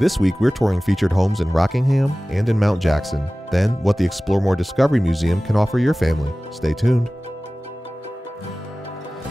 This week, we're touring featured homes in Rockingham and in Mount Jackson. Then, what the Explore More Discovery Museum can offer your family. Stay tuned.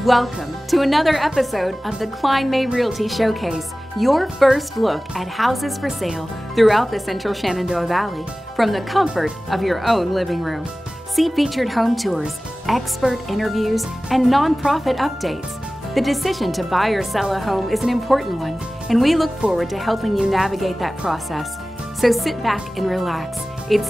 Welcome to another episode of the Kline May Realty Showcase, your first look at houses for sale throughout the central Shenandoah Valley from the comfort of your own living room. See featured home tours, expert interviews, and nonprofit updates. The decision to buy or sell a home is an important one, and we look forward to helping you navigate that process. So sit back and relax. It's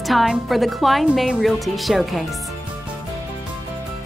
time for the Kline May Realty Showcase.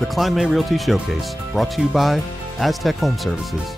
The Kline May Realty Showcase, brought to you by Aztec Home Services,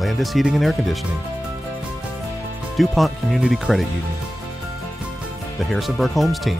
Landis Heating and Air Conditioning, DuPont Community Credit Union, the Harrisonburg Homes Team,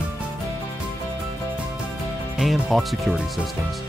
and Hawk Security Systems.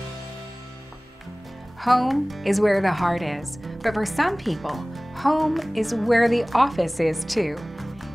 Home is where the heart is, but for some people, home is where the office is too.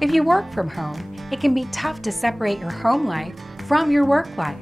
If you work from home, it can be tough to separate your home life from your work life,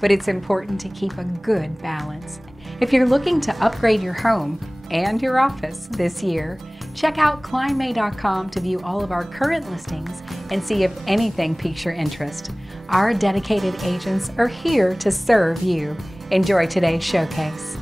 but it's important to keep a good balance. If you're looking to upgrade your home and your office this year, check out klinemay.com to view all of our current listings and see if anything piques your interest. Our dedicated agents are here to serve you. Enjoy today's showcase.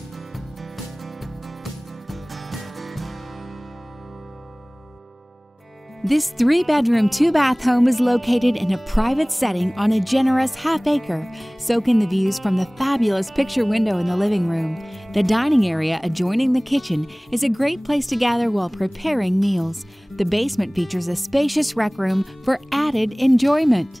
This three bedroom, two bath home is located in a private setting on a generous half acre. Soak in the views from the fabulous picture window in the living room. The dining area adjoining the kitchen is a great place to gather while preparing meals. The basement features a spacious rec room for added enjoyment.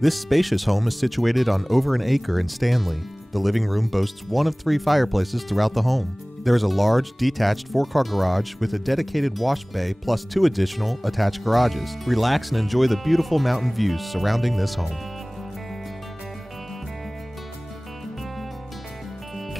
This spacious home is situated on over an acre in Stanley. The living room boasts one of three fireplaces throughout the home. There is a large, detached four car garage with a dedicated wash bay plus two additional attached garages. Relax and enjoy the beautiful mountain views surrounding this home.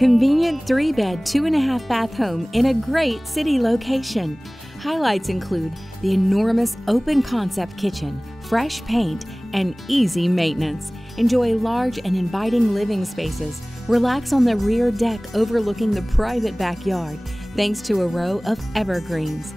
Convenient three bed, two and a half bath home in a great city location. Highlights include the enormous open concept kitchen, fresh paint, and easy maintenance. Enjoy large and inviting living spaces. Relax on the rear deck overlooking the private backyard thanks to a row of evergreens.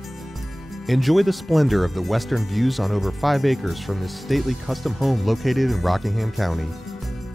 Enjoy the splendor of the western views on over 5 acres from this stately custom home located in Rockingham County.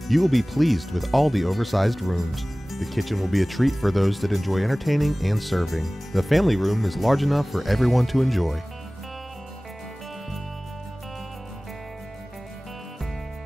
You will be pleased with all the oversized rooms. The kitchen will be a treat for those that enjoy entertaining and serving. The family room is large enough for everyone to enjoy.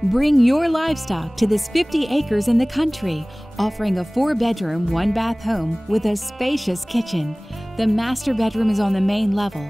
Bring your livestock to this 50 acres in the country, offering a four bedroom, one bath home with a spacious kitchen. The master bedroom is on the main level.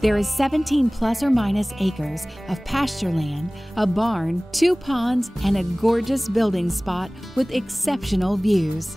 There is 17 plus or minus acres of pasture land, a barn, two ponds, and a gorgeous building spot with exceptional views.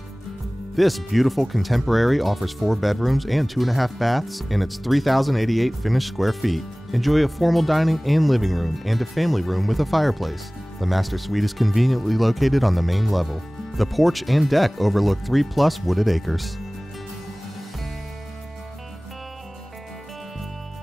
This beautiful contemporary offers four bedrooms and two and a half baths, in it's 3,088 finished square feet. Enjoy a formal dining and living room and a family room with a fireplace. The master suite is conveniently located on the main level. The porch and deck overlook 3 plus wooded acres.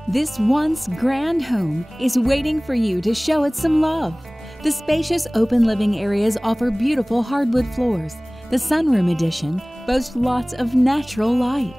This once grand home is waiting for you to show it some love. The spacious open living areas offer beautiful hardwood floors. The sunroom addition boasts lots of natural light.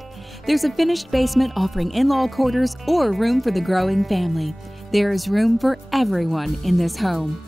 There's a finished basement offering in law quarters or room for the growing family. There is room for everyone in this home.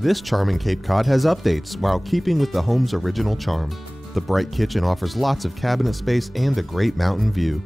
This charming Cape Cod has updates while keeping with the home's original charm. The bright kitchen offers lots of cabinet space and a great mountain view.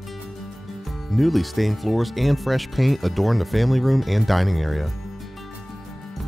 Newly stained floors and fresh paint adorn the family room and dining area.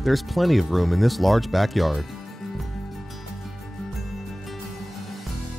There's plenty of room in this large backyard.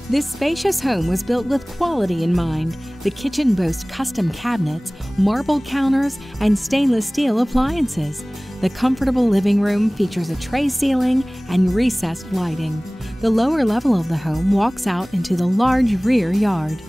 This spacious home was built with quality in mind. The kitchen boasts custom cabinets, marble counters, and stainless steel appliances. The comfortable living room features a tray ceiling and recessed lighting. The lower level of the home walks out into the large rear yard.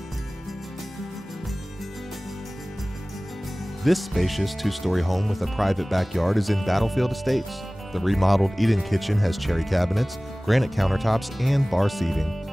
This spacious two story home with a private backyard is in Battlefield Estates. The remodeled Eden kitchen has cherry cabinets, granite countertops, and bar seating.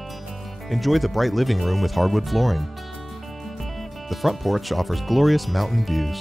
Enjoy the bright living room with hardwood flooring. The front porch offers glorious mountain views.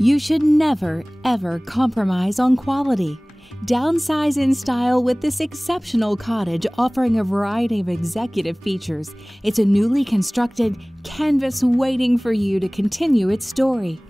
You should never, ever compromise on quality. Downsize in style with this exceptional cottage offering a variety of executive features. It's a newly constructed canvas waiting for you to continue its story.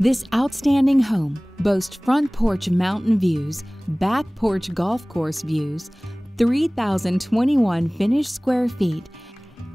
This outstanding home boasts front porch mountain views, back porch golf course views, 3,021 finished square feet,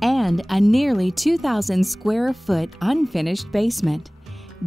and a nearly 2,000 square foot unfinished basement.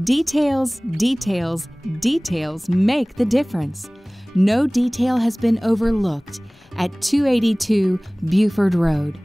Details, details, details make the difference. No detail has been overlooked at 282 Buford Road.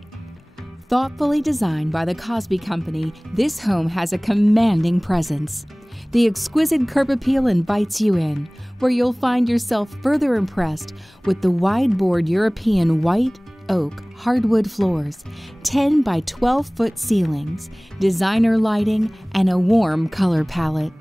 Thoughtfully designed by the Cosby Company, this home has a commanding presence. The exquisite curb appeal invites you in, where you'll find yourself further impressed with the wide board European white, oak hardwood floors, 10 by 12 foot ceilings, designer lighting, and a warm color palette.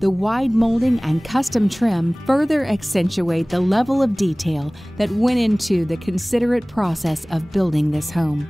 The wide molding and custom trim further accentuate the level of detail that went into the considerate process of building this home.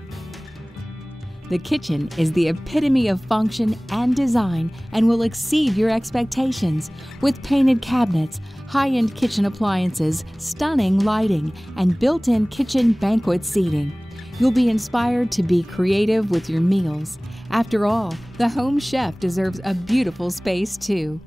The kitchen is the epitome of function and design and will exceed your expectations with painted cabinets, high end kitchen appliances, stunning lighting, and built in kitchen banquet seating. You'll be inspired to be creative with your meals. After all, the home chef deserves a beautiful space too.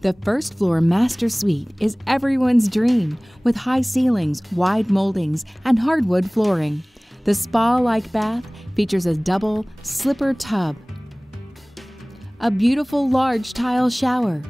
The first floor master suite is everyone's dream with high ceilings, wide moldings, and hardwood flooring. The spa like bath features a double slipper tub, a beautiful large tile shower,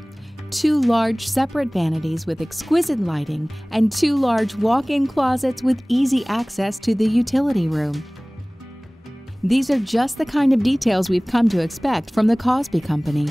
two large separate vanities with exquisite lighting, and two large walk in closets with easy access to the utility room. These are just the kind of details we've come to expect from the Cosby Company.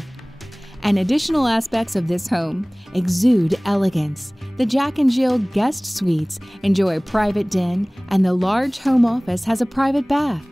And additional aspects of this home exude elegance. The Jack and Jill guest suites enjoy a private den, and the large home office has a private bath.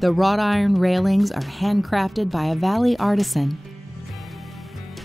The wrought iron railings are handcrafted by a valley artisan.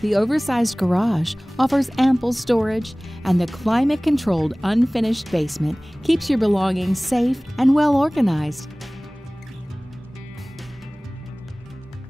The oversized garage offers ample storage, and the climate controlled unfinished basement keeps your belongings safe and well organized.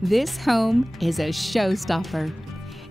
This home is a showstopper.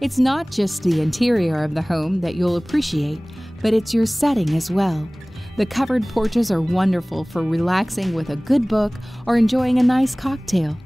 It's not just the interior of the home that you'll appreciate, but it's your setting as well. The covered porches are wonderful for relaxing with a good book or enjoying a nice cocktail.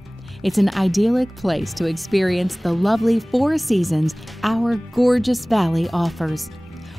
It's an idyllic place to experience the lovely four seasons our gorgeous valley offers.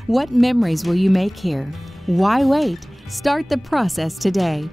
What memories will you make here? Why wait? Start the process today.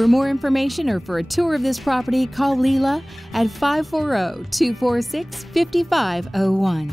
For more information or for a tour of this property, call Leela at 540 246 5501.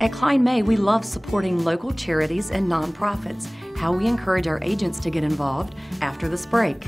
At Kline May, we love supporting local charities and nonprofits. How we encourage our agents to get involved after this break.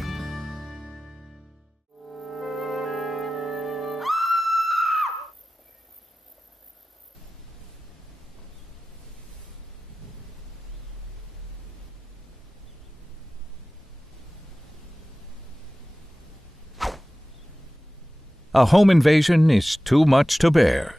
A home invasion is too much to bear.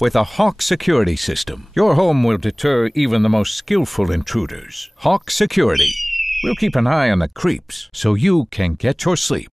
With a Hawk security system, your home will deter even the most skillful intruders. Hawk Security We'll keep an eye on the creeps so you can get your sleep.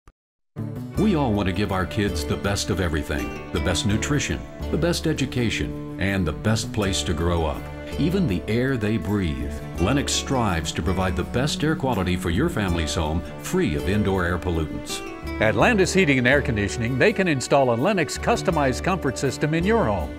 We all want to give our kids the best of everything the best nutrition, the best education, and the best place to grow up. Even the air they breathe. Lennox strives to provide the best air quality for your family's home free of indoor air pollutants. At Landis Heating and Air Conditioning, they can install a Lennox customized comfort system in your home.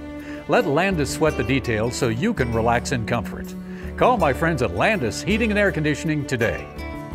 Let Landis sweat the details so you can relax in comfort. Call my friends at Landis Heating and Air Conditioning today.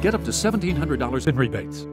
Get up to $1,700 in rebates.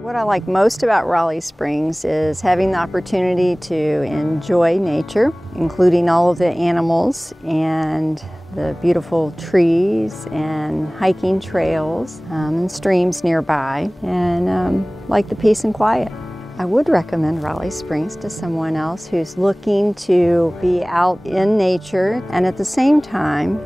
What I like most about Rawley Springs is having the opportunity to enjoy nature, including all of the animals and the beautiful trees and hiking trails um, and streams nearby, and um, like the peace and quiet. I would recommend Rawley Springs to someone else who's looking to be out in nature and at the same time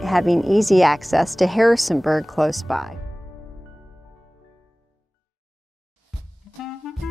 having easy access to Harrisonburg close by.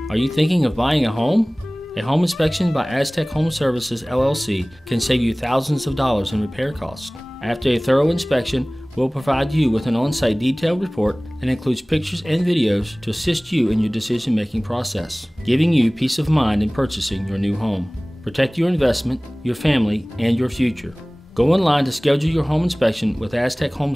Are you thinking of buying a home? A home inspection by Aztec Home Services LLC can save you thousands of dollars in repair costs. After a thorough inspection, we'll provide you with an on site detailed report that includes pictures and videos to assist you in your decision making process, giving you peace of mind in purchasing your new home. Protect your investment, your family, and your future. Go online to schedule your home inspection with Aztec Home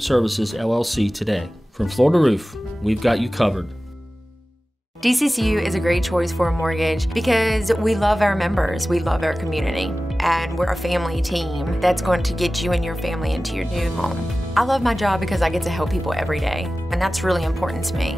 Services LLC today. From floor to roof, we've got you covered. DCCU is a great choice for a mortgage because we love our members, we love our community, and we're a family team that's going to get you and your family into your new home. I love my job because I get to help people every day, and that's really important to me.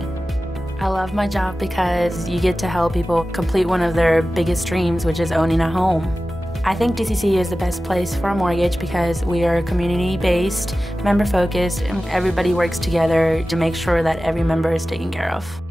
I love my job because you get to help people complete one of their biggest dreams, which is owning a home. I think DCCU is the best place for a mortgage because we are community based, member focused, and everybody works together to make sure that every member is taken care of.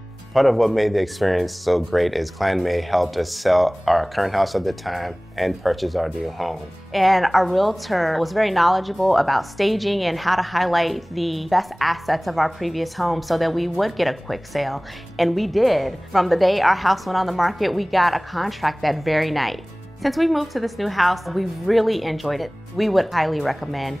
Part of what made the experience so great is Kline May helped us sell our current house at the time and purchase our new home. And our realtor was very knowledgeable about staging and how to highlight the best assets of our previous home so that we would get a quick sale. And we did. From the day our house went on the market, we got a contract that very night. Since we moved to this new house, we really enjoyed it. We would highly recommend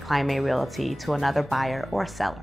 May Realty to another buyer or seller.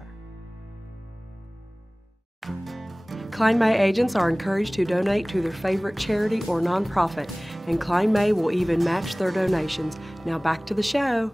Kline May agents are encouraged to donate to their favorite charity or nonprofit, and Kline May will even match their donations. Now back to the show.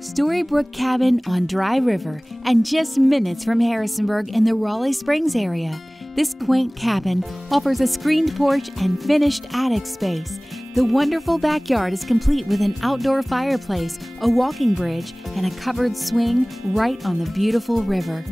Storybrook Cabin on Dry River and just minutes from Harrisonburg in the Rawley Springs area. This quaint cabin offers a screened porch and finished attic space. The wonderful backyard is complete with an outdoor fireplace, a walking bridge, and a covered swing right on the beautiful river.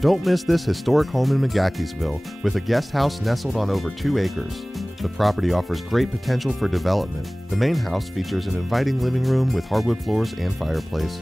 Don't miss this historic home in McGaheysville with a guest house nestled on over two acres. The property offers great potential for development. The main house features an inviting living room with hardwood floors and fireplace.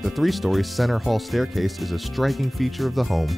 The three story center hall staircase is a striking feature of the home.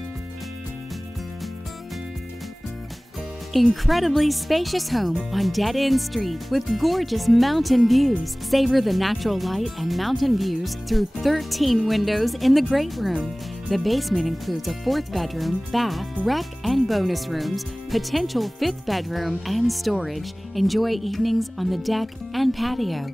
Incredibly spacious home on Dead End Street with gorgeous mountain views. Savor the natural light and mountain views through 13 windows in the great room. The basement includes a fourth bedroom, bath, rec, and bonus rooms, potential fifth bedroom, and storage. Enjoy evenings on the deck and patio.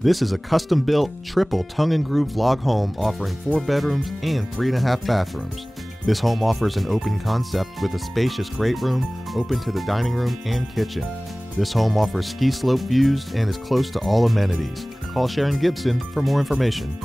This is a custom built, triple tongue and groove log home offering four bedrooms and three and a half bathrooms. This home offers an open concept with a spacious great room open to the dining room and kitchen. This home offers ski slope views and is close to all amenities. Call Sharon Gibson for more information.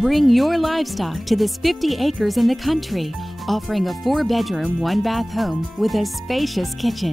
Bring your livestock to this 50 acres in the country, offering a four bedroom, one bath home with a spacious kitchen.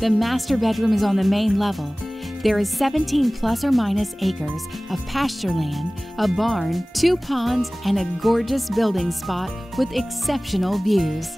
The master bedroom is on the main level. There is 17 plus or minus acres of pasture land, a barn, two ponds, and a gorgeous building spot with exceptional views.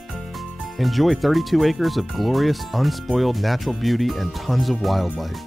Enjoy 32 acres of glorious, unspoiled natural beauty and tons of wildlife.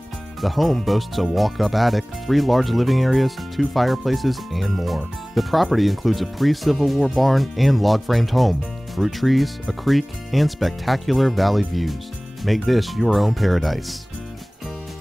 The home boasts a walk up attic, three large living areas, two fireplaces, and more. The property includes a pre Civil War barn and log framed home, fruit trees, a creek, and spectacular valley views. Make this your own paradise.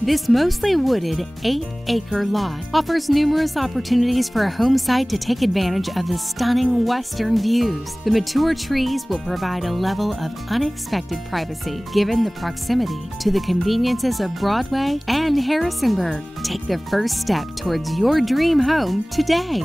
This mostly wooded 8 acre lot offers numerous opportunities for a home site to take advantage of the stunning western views. The mature trees will provide a level of unexpected privacy given the proximity to the conveniences of Broadway and Harrisonburg. Take the first step towards your dream home today.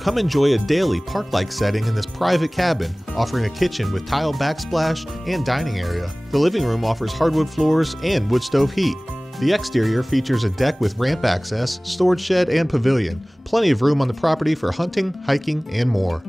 Come enjoy a daily park like setting in this private cabin, offering a kitchen with tile backsplash and dining area. The living room offers hardwood floors and wood stove heat. The exterior features a deck with ramp access, storage shed, and pavilion. Plenty of room on the property for hunting, hiking, and more.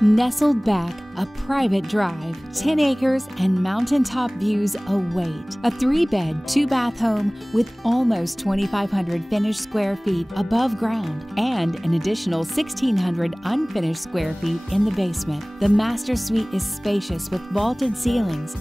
Nestled back, a private drive, 10 acres, and mountaintop views await. A three bed, two bath home with almost 2,500 finished square feet above ground and an additional 1,600 unfinished square feet in the basement. The master suite is spacious with vaulted ceilings,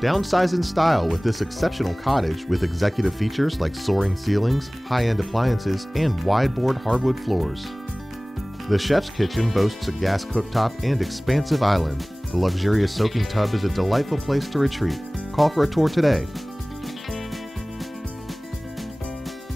Downsize in style with this exceptional cottage with executive features like soaring ceilings, high end appliances, and wide board hardwood floors. The chef's kitchen boasts a gas cooktop and expansive island. The luxurious soaking tub is a delightful place to retreat. Call for a tour today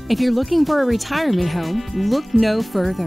If you're looking for a retirement home, look no further.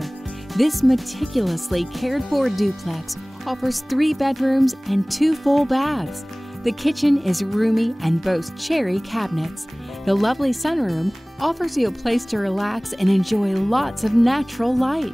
This meticulously cared for duplex offers three bedrooms and two full baths. The kitchen is roomy and boasts cherry cabinets. The lovely sunroom offers you a place to relax and enjoy lots of natural light.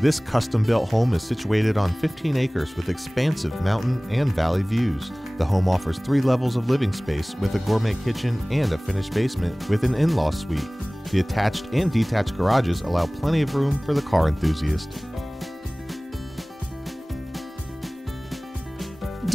This custom built home is situated on 15 acres with expansive mountain and valley views. The home offers three levels of living space with a gourmet kitchen and a finished basement with an in law suite. The attached and detached garages allow plenty of room for the car enthusiast.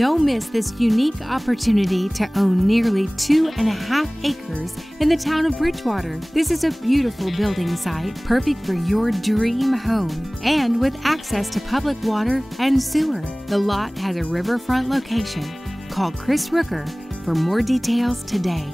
Don't miss this unique opportunity to own nearly two and a half acres in the town of Bridgewater. This is a beautiful building site, perfect for your dream home, and with access to public water and sewer. The lot has a riverfront location. Call Chris Rooker for more details today.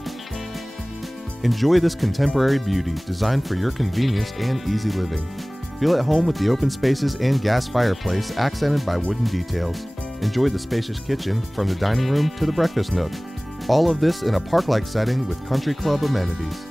Enjoy this contemporary beauty designed for your convenience and easy living. Feel at home with the open spaces and gas fireplace accented by wooden details. Enjoy the spacious kitchen from the dining room to the breakfast nook. All of this in a park like setting with country club amenities.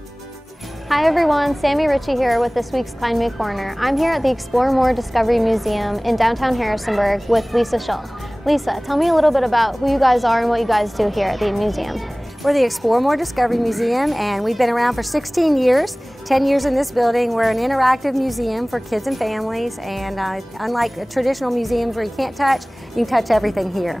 Hi everyone, Sammy Ritchie here with this week's Kline May Corner. I'm here at the Explore More Discovery Museum in downtown Harrisonburg with Lisa Shull. Lisa, tell me a little bit about who you guys are and what you guys do here at the museum. We're the Explore More Discovery Museum and we've been around for 16 years, 10 years in this building. We're an interactive museum for kids and families and uh, unlike traditional museums where you can't touch, you can touch everything here.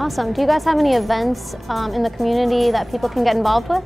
Awesome. Do you guys have any events um, in the community that people can get involved with?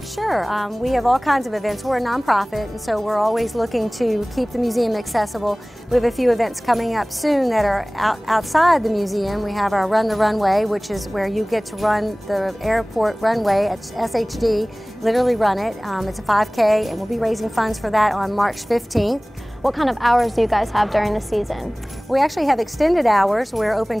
Sure, um, we have all kinds of events. We're a nonprofit and so we're always looking to keep the museum accessible. We have a few events coming up soon that are out, outside the museum. We have our Run the Runway, which is where you get to run the airport runway at SHD, literally run it. Um, it's a 5K and we'll be raising funds for that on March 15th. What kind of hours do you guys have during the season? We actually have extended hours. We're open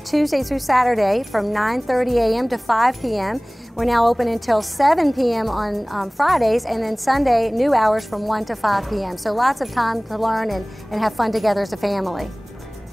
Tuesday through Saturday from 9.30 a.m. to 5 p.m. We're now open until 7 p.m. on um, Fridays and then Sunday new hours from 1 to 5 p.m. So lots of time to learn and, and have fun together as a family.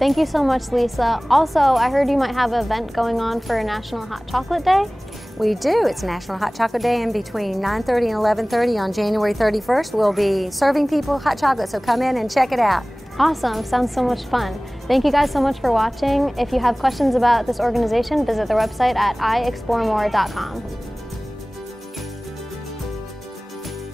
Thank you so much, Lisa. Also, I heard you might have an event going on for National Hot Chocolate Day. We do. It's National Hot Chocolate Day and between 9.30 and 11.30 on January 31st, we'll be serving people hot chocolate, so come in and check it out. Awesome, sounds so much fun. Thank you guys so much for watching. If you have questions about this organization, visit their website at iexploremore.com.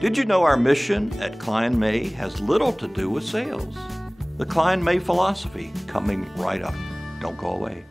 Did you know our mission at Kline May has little to do with sales? The Kline May philosophy coming right up. Don't go away.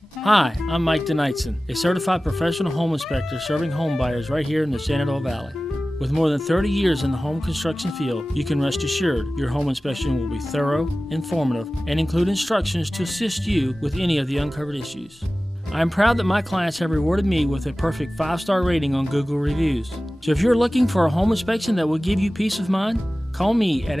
Hi, I'm Mike Denightson, a certified professional home inspector serving home buyers right here in the Shenandoah Valley. With more than 30 years in the home construction field, you can rest assured your home inspection will be thorough, informative, and include instructions to assist you with any of the uncovered issues. I am proud that my clients have rewarded me with a perfect 5 star rating on Google Reviews. So if you're looking for a home inspection that will give you peace of mind, call me at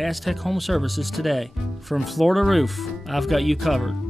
Aztec Home Services today. From floor to roof, I've got you covered.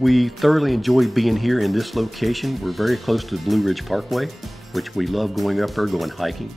We thoroughly enjoy being here in this location. We're very close to the Blue Ridge Parkway, which we love going up there, going hiking.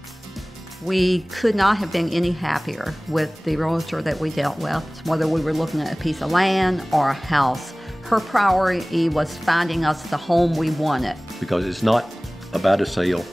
We could not have been any happier with the realtor that we dealt with, whether we were looking at a piece of land or a house. Her priority was finding us the home we wanted. Because it's not about a sale,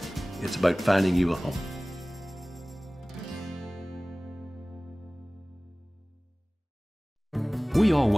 it's about finding you a home.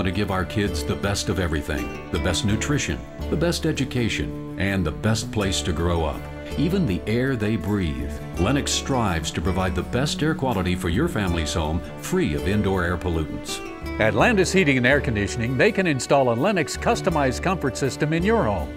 To give our kids the best of everything the best nutrition, the best education, and the best place to grow up. Even the air they breathe. Lennox strives to provide the best air quality for your family's home, free of indoor air pollutants. At Landis Heating and Air Conditioning, they can install a Lennox customized comfort system in your home.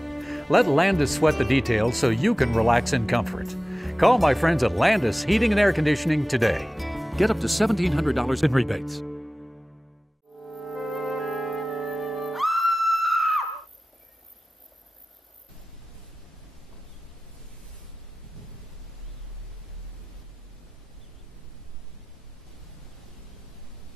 Let Landis sweat the details so you can relax in comfort. Call my friends at Landis Heating and Air Conditioning today. Get up to $1,700 in rebates.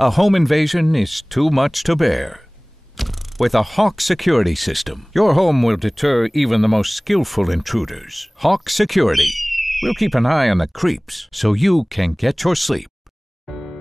A home invasion is too much to bear. With a Hawk security system, your home will deter even the most skillful intruders. Hawk Security. We'll keep an eye on the creeps so you can get your sleep.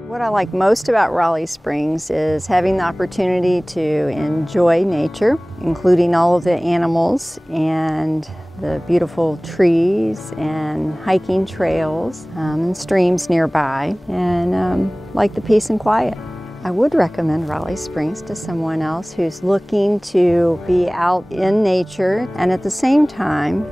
What I like most about Rawley Springs is having the opportunity to enjoy nature, including all of the animals and the beautiful trees and hiking trails um, and streams nearby, and um, like the peace and quiet. I would recommend Rawley Springs to someone else who's looking to be out in nature and at the same time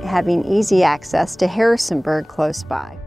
having easy access to Harrisonburg close by.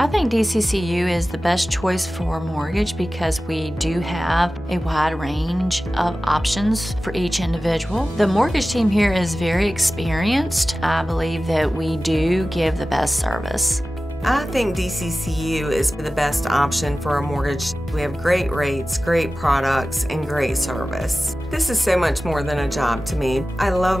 Think DCCU is the best choice for mortgage because we do have a wide range of options for each individual. The mortgage team here is very experienced. I believe that we do give the best service. I think DCCU is the best option for a mortgage. We have great rates, great products, and great service. This is so much more than a job to me. I love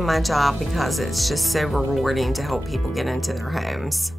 my job because it's just so rewarding to help people get into their homes.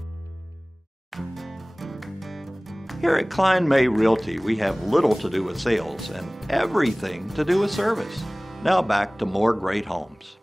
Here at Kline May Realty, we have little to do with sales and everything to do with service. Now back to more great homes.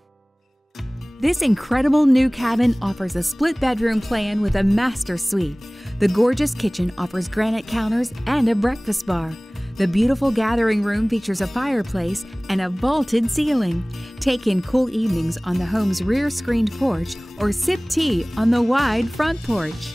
This incredible new cabin offers a split bedroom plan with a master suite. The gorgeous kitchen offers granite counters and a breakfast bar. The beautiful gathering room features a fireplace and a vaulted ceiling. Take in cool evenings on the home's rear screened porch or sip tea on the wide front porch.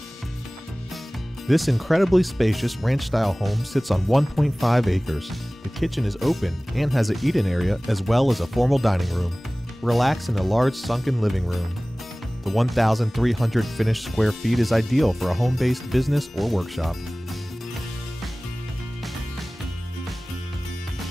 This incredibly spacious ranch style home sits on 1.5 acres. The kitchen is open and has a eat in area as well as a formal dining room relax in a large sunken living room. The 1,300 finished square feet is ideal for a home based business or workshop.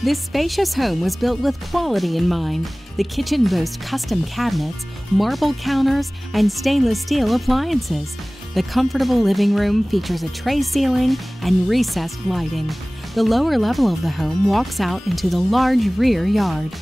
This spacious home was built with quality in mind. The kitchen boasts custom cabinets, marble counters, and stainless steel appliances. The comfortable living room features a tray ceiling and recessed lighting. The lower level of the home walks out into the large rear yard.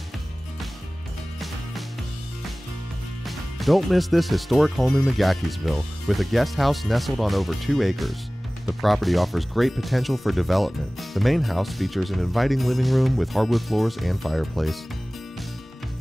Don't miss this historic home in McGaheysville with a guest house nestled on over two acres. The property offers great potential for development. The main house features an inviting living room with hardwood floors and fireplace.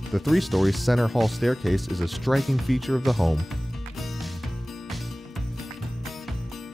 The three story center hall staircase is a striking feature of the home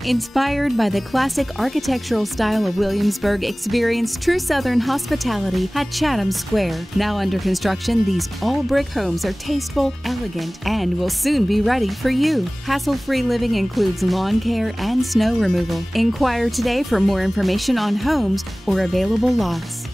Inspired by the classic architectural style of Williamsburg, experience true Southern hospitality at Chatham Square. Now under construction, these all brick homes are tasteful, elegant, and will soon be ready for you. Hassle free living includes lawn care and snow removal. Inquire today for more information on homes or available lots.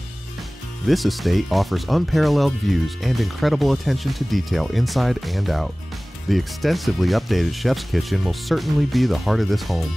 This estate offers unparalleled views and incredible attention to detail inside and out. The extensively updated chef's kitchen will certainly be the heart of this home.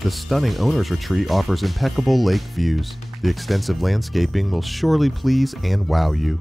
The stunning owner's retreat offers impeccable lake views. The extensive landscaping will surely please and wow you.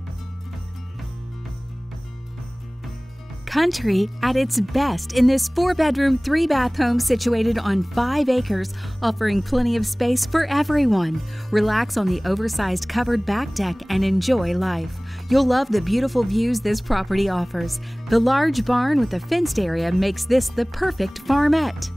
Country at its best in this four bedroom, three bath home situated on five acres, offering plenty of space for everyone. Relax on the oversized covered back deck and enjoy life. You'll love the beautiful views this property offers. The large barn with a fenced area makes this the perfect farmette.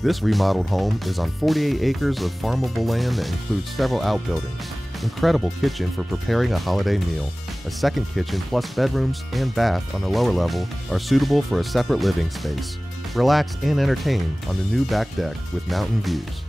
This remodeled home is on 48 acres of farmable land that includes several outbuildings, incredible kitchen for preparing a holiday meal, a second kitchen plus bedrooms and bath on the lower level are suitable for a separate living space. Relax and entertain on the new back deck with mountain views.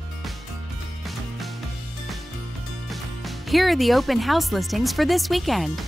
Here are the open house listings for this weekend.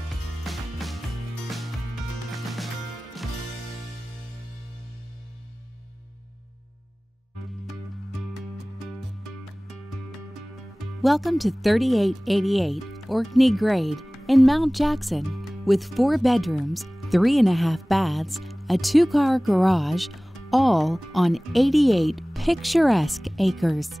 Welcome to 3888 Orkney Grade in Mount Jackson with four bedrooms, three and a half baths, a two car garage, all on 88 picturesque acres.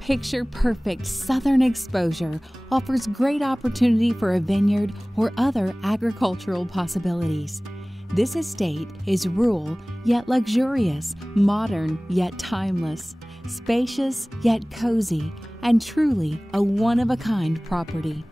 Picture perfect southern exposure offers great opportunity for a vineyard or other agricultural possibilities. This estate is rural yet luxurious, modern yet timeless, spacious yet cozy, and truly a one of a kind property.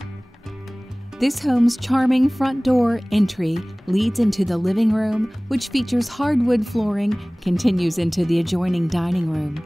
This home's charming front door entry leads into the living room, which features hardwood flooring, continues into the adjoining dining room.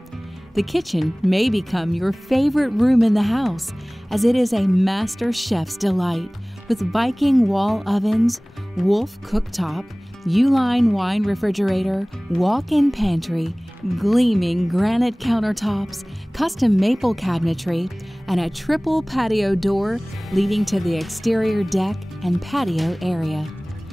The kitchen may become your favorite room in the house, as it is a master chef's delight with Viking wall ovens, Wolf cooktop, U-Line wine refrigerator, walk in pantry, gleaming granite countertops, custom maple cabinetry, and a triple patio door leading to the exterior deck and patio area.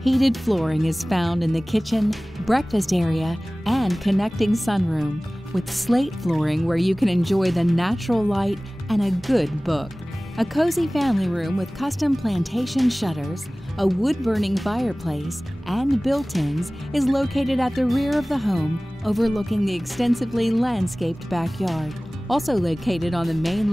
Heated flooring is found in the kitchen, breakfast area, and connecting sunroom, with slate flooring where you can enjoy the natural light and a good book. A cozy family room with custom plantation shutters, a wood burning fireplace, and built ins is located at the rear of the home, overlooking the extensively landscaped backyard. Also located on the main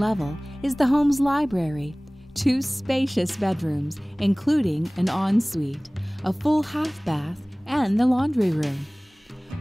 level is the home's library, two spacious bedrooms, including an ensuite, a full half bath, and the laundry room.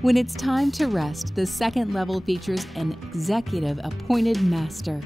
When it's time to rest, the second level features an executive appointed master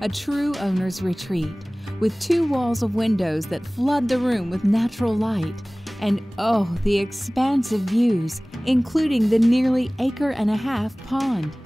a true owner's retreat, with two walls of windows that flood the room with natural light. And oh, the expansive views, including the nearly acre and a half pond.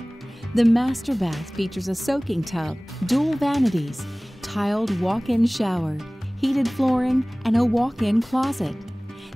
The master bath features a soaking tub, dual vanities, tiled walk in shower, heated flooring, and a walk in closet.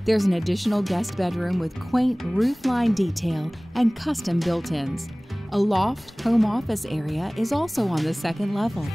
There's an additional guest bedroom with quaint roofline detail and custom built ins. A loft home office area is also on the second level.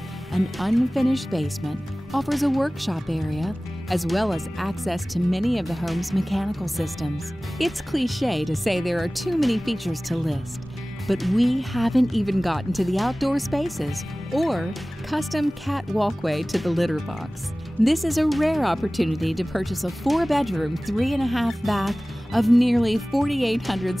An unfinished basement offers a workshop area as well as access to many of the home's mechanical systems. It's cliche to say there are too many features to list, but we haven't even gotten to the outdoor spaces or custom cat walkway to the litter box. This is a rare opportunity to purchase a four bedroom, three and a half bath of nearly 4,800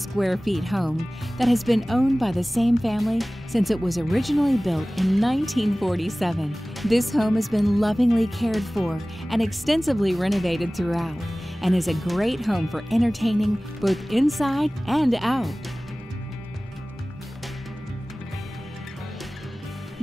square feet home that has been owned by the same family since it was originally built in 1947. This home has been lovingly cared for and extensively renovated throughout and is a great home for entertaining both inside and out.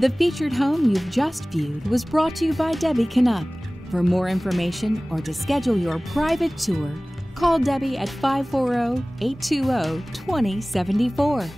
The featured home you've just viewed was brought to you by Debbie Canup. For more information or to schedule your private tour, Call Debbie at 540 820 2074.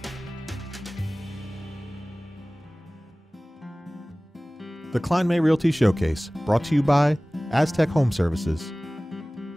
The Kline May Realty Showcase, brought to you by Aztec Home Services,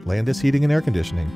Landis Heating and Air Conditioning,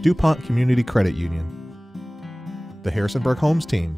DuPont Community Credit Union, the Harrisonburg Homes Team,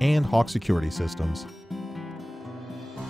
and Hawk Security Systems.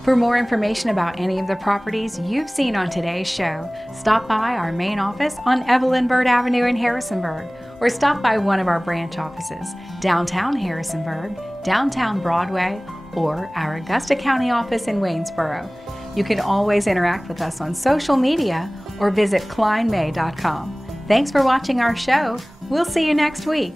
For more information about any of the properties you've seen on today's show, stop by our main office on Evelyn Byrd Avenue in Harrisonburg, or stop by one of our branch offices, downtown Harrisonburg, downtown Broadway, or our Augusta County office in Waynesboro. You can always interact with us on social media or visit klinemay.com. Thanks for watching our show. We'll see you next week.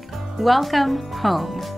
Welcome home.